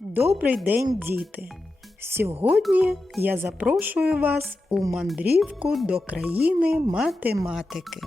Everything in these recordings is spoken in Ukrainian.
Добрий день, діти! Сьогодні я запрошую вас у мандрівку до країни математики.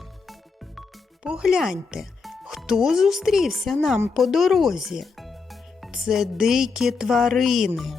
Погляньте, хто зустрівся нам по дорозі? Це дикі тварини.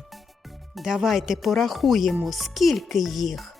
Давайте порахуємо, скільки їх.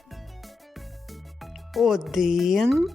Один,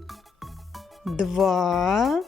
два,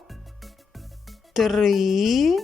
три,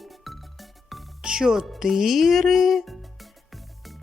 чотири,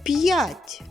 п'ять.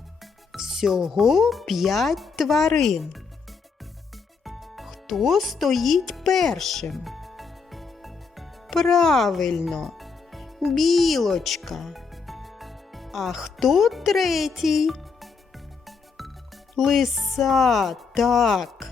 Всього п'ять тварин. Хто стоїть першим? Правильно, білочка. А хто третій? Лиса, так.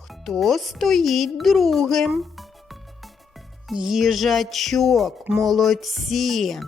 Хто стоїть другим? Їжачок, молодці.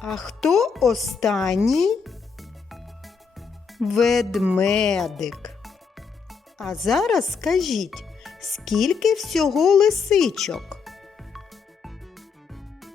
А хто останній? Ведмедик. А зараз скажіть, скільки всього лисичок?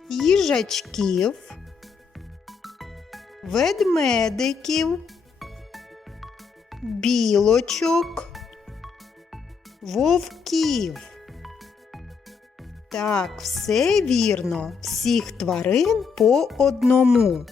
Їжачків, ведмедиків, білочок, вовків. Так, все вірно, всіх тварин по одному.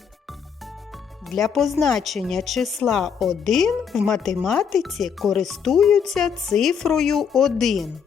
Для позначення числа 1 в математиці користуються цифрою 1.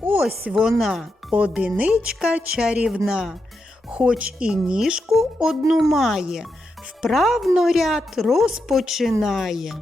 Ось вона, одиничка чарівна, хоч і ніжку одну має, вправно ряд розпочинає.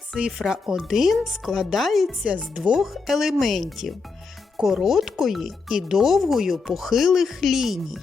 Цифра 1 складається з двох елементів короткої і довгої похилих ліній.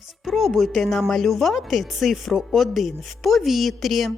Спробуйте намалювати цифру 1 в повітрі.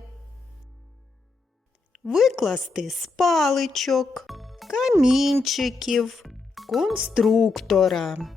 Викласти з паличок, камінчиків, конструктора.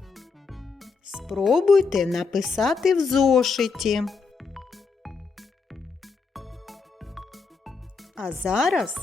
Спробуйте написати в зошиті. А зараз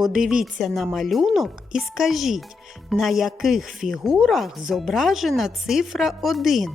подивіться на малюнок і скажіть, на яких фігурах зображена цифра 1.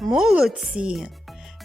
Молодці!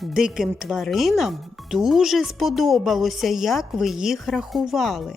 Диким тваринам дуже сподобалося, як ви їх рахували,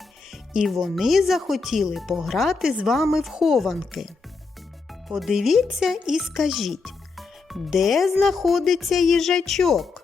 і вони захотіли пограти з вами в хованки. Подивіться і скажіть, де знаходиться їжачок?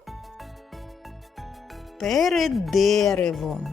Перед деревом.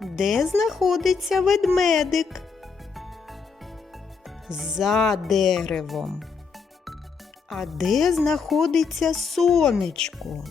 Де знаходиться ведмедик? За деревом. А де знаходиться сонечко?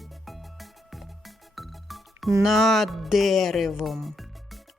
Над деревом.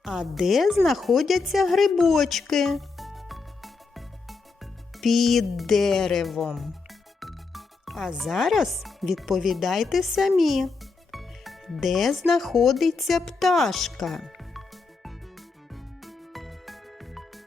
А де знаходяться грибочки? Під деревом. А зараз відповідайте самі. Де знаходиться пташка?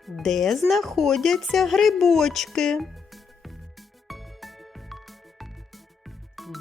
Де знаходяться грибочки?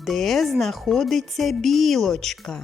Де знаходиться білочка?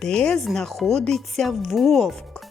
Де знаходиться вовк?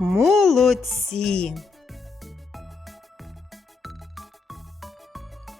Молодці!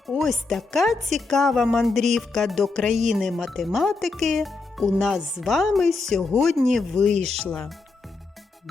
Ось така цікава мандрівка до країни математики у нас з вами сьогодні вийшла.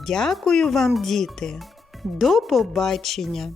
Дякую вам, діти! До побачення!